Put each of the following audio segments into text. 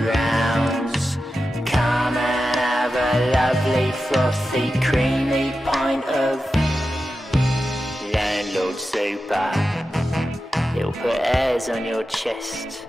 rounds. Come and have a lovely, frothy, creamy pint of landlord super. It'll put airs on your chest.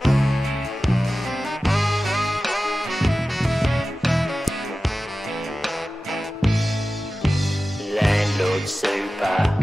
Landlord super.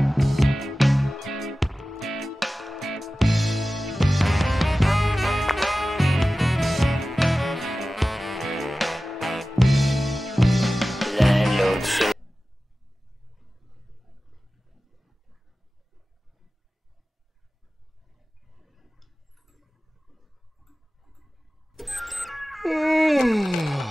嗯。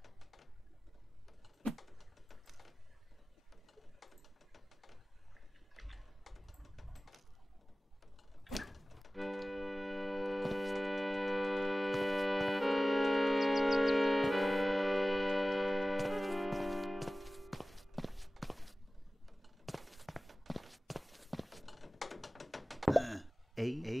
ấy ấy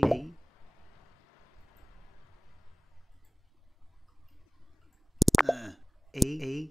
ấy ấy ấy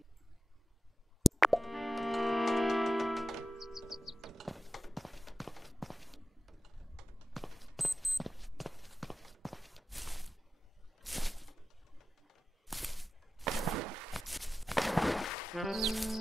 Thank you.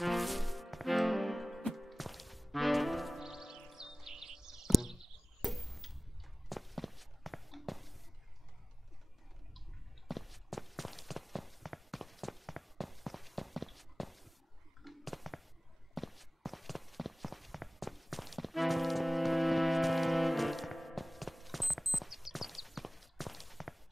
Mm-hmm.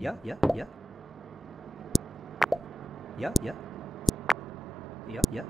Yeah, yeah, yeah. Yeah, yeah. Yeah, yeah.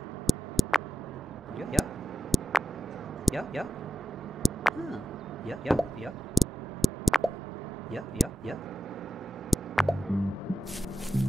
Yeah, yeah. Yeah, yeah. Hmm. Yeah, yeah, yeah. Yeah, yeah, yeah.